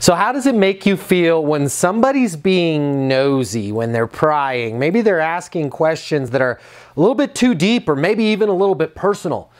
So, how does it make you feel when somebody's being nosy, when they're prying? Maybe they're asking questions that are a little bit too deep or maybe even a little bit personal.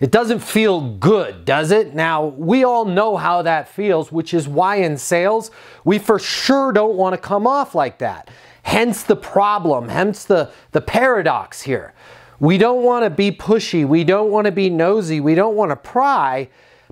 It doesn't feel good, does it? Now, we all know how that feels, which is why in sales, we for sure don't want to come off like that. Hence the problem, hence the, the paradox here. We don't want to be pushy, we don't want to be nosy, we don't want to pry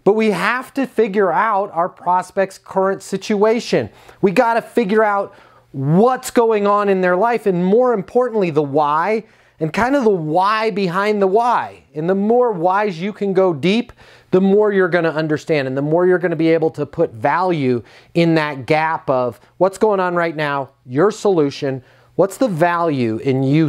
but we have to figure out our prospect's current situation. We got to figure out what's going on in their life and more importantly, the why and kind of the why behind the why. And the more whys you can go deep, the more you're going to understand and the more you're going to be able to put value in that gap of what's going on right now, your solution, What's the value in you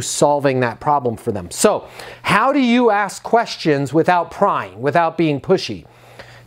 solving that problem for them? So, how do you ask questions without prying, without being pushy?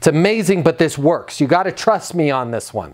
It's amazing, but this works. You got to trust me on this one.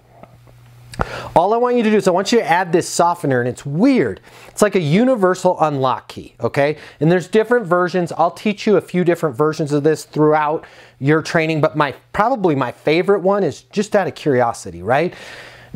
All I want you to do is I want you to add this softener, and it's weird. It's like a universal unlock key, okay? And there's different versions. I'll teach you a few different versions of this throughout your training, but my probably my favorite one is just out of curiosity, right?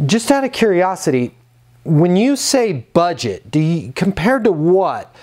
Just out of curiosity, when you say budget, do you compared to what?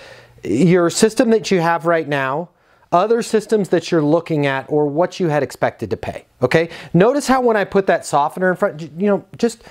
Your system that you have right now, other systems that you're looking at or what you had expected to pay. Okay. Notice how when I put that softener in front, you know, just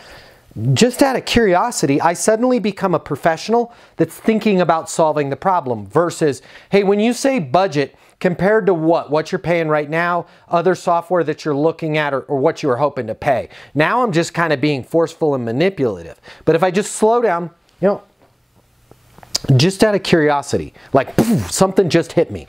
just out of curiosity, I suddenly become a professional that's thinking about solving the problem versus, hey, when you say budget, compared to what? What you're paying right now, other software that you're looking at, or, or what you were hoping to pay. Now I'm just kind of being forceful and manipulative. But if I just slow down, you know, just out of curiosity, like poof, something just hit me.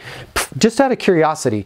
Just out of curiosity,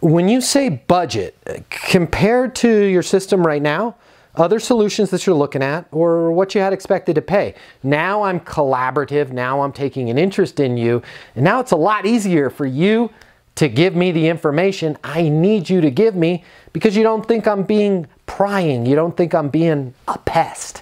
when you say budget, compared to your system right now, other solutions that you're looking at, or what you had expected to pay. Now I'm collaborative, now I'm taking an interest in you, and now it's a lot easier for you to give me the information I need you to give me because you don't think I'm being prying, you don't think I'm being a pest.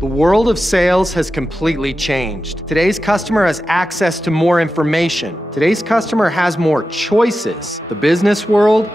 The world of sales has completely changed. Today's customer has access to more information. Today's customer has more choices. The business world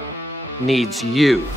needs you.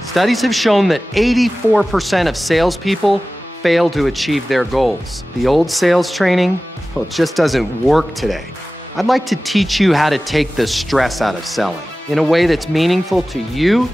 Studies have shown that 84% of salespeople fail to achieve their goals. The old sales training, well, it just doesn't work today. I'd like to teach you how to take the stress out of selling in a way that's meaningful to you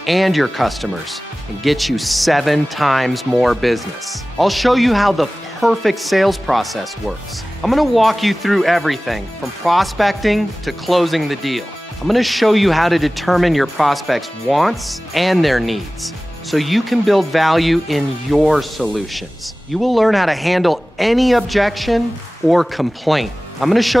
and your customers and get you seven times more business. I'll show you how the perfect sales process works. I'm gonna walk you through everything from prospecting to closing the deal. I'm gonna show you how to determine your prospects' wants and their needs so you can build value in your solutions. You will learn how to handle any objection or complaint. I'm gonna show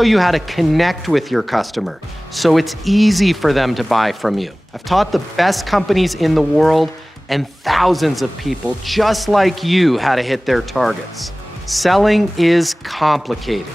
you how to connect with your customer so it's easy for them to buy from you. I've taught the best companies in the world and thousands of people just like you how to hit their targets. Selling is complicated.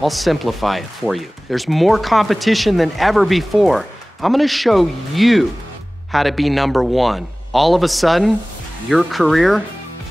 I'll simplify it for you. There's more competition than ever before. I'm gonna show you how to be number one. All of a sudden, your career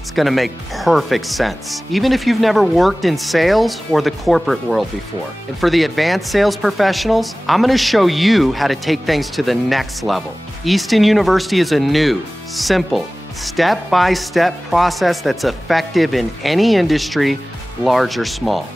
is gonna make perfect sense, even if you've never worked in sales or the corporate world before. And for the advanced sales professionals, I'm gonna show you how to take things to the next level. Easton University is a new, simple, step by step process that's effective in any industry, large or small.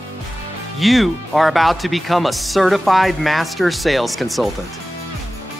You are about to become a certified master sales consultant.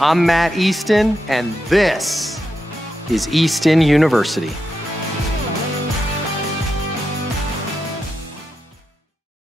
I'm Matt Easton, and this is Easton University.